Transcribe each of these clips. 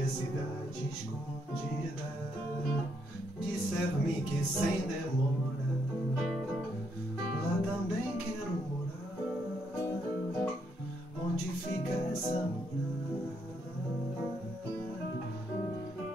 que a cidade escondida disser-me que sem demora lá também quero morar. Onde fica essa morada?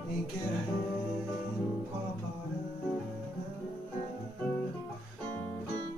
Em reino qual parada?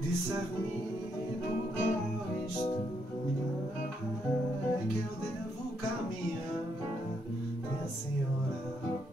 Disser-me senhora.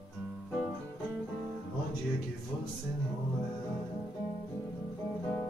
Onde é que você mora?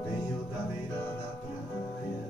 Venho da beira da praia.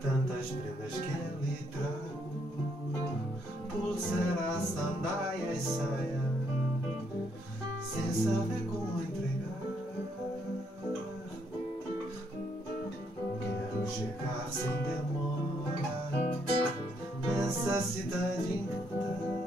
Tantas prendas que lhe trago. Pulseira, sandália e saia. Sem saber como entregar. Quero chegar sem demora. Nessa cidade encantada.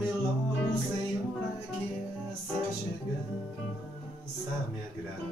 Disser-me logo, Senhora, que essa chegança me agrada.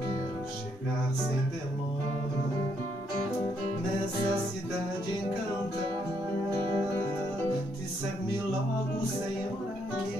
Quero chegar sem demora nessa cidade encantada. Disser-me logo, Senhora, que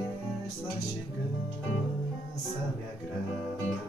essa chegança me agrada.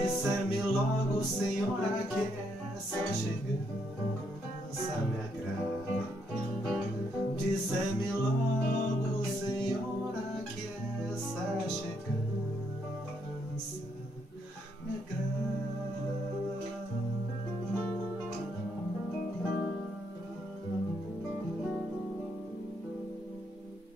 Disser-me logo, Senhora, que essa chegança